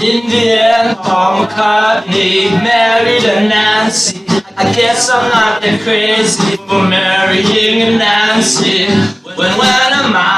In the end, Paul McCartney married a Nancy. I guess I'm not that crazy for marrying a Nancy. When when I'm my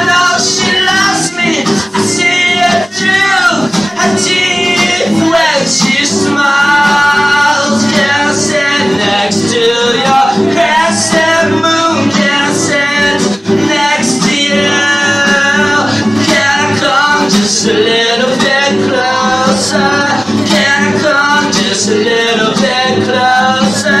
Can I come just a little bit closer?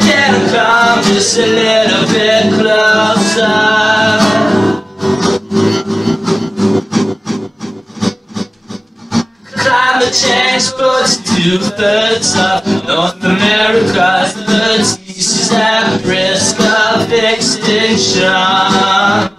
Can I come just a little bit closer? Climate change puts two thirds of North America's species at risk of extinction.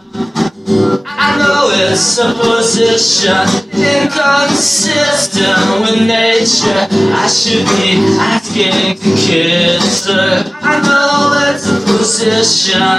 Know it's a position inconsistent with nature. I should be asking to kiss her. I know it's a position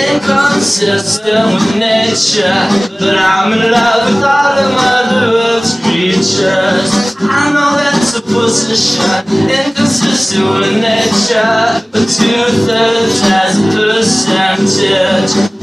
inconsistent with nature, but I'm in love with all the Mother Earth's creatures. I know it's a position inconsistent with nature, but two thirds as a percentage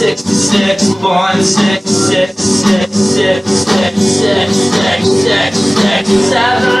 66, born 66,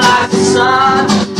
like the sun.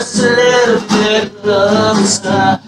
bit closer?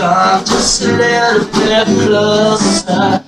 I just a little bit closer?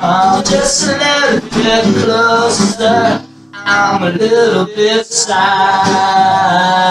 I just a little bit closer? I'm a little bit sad.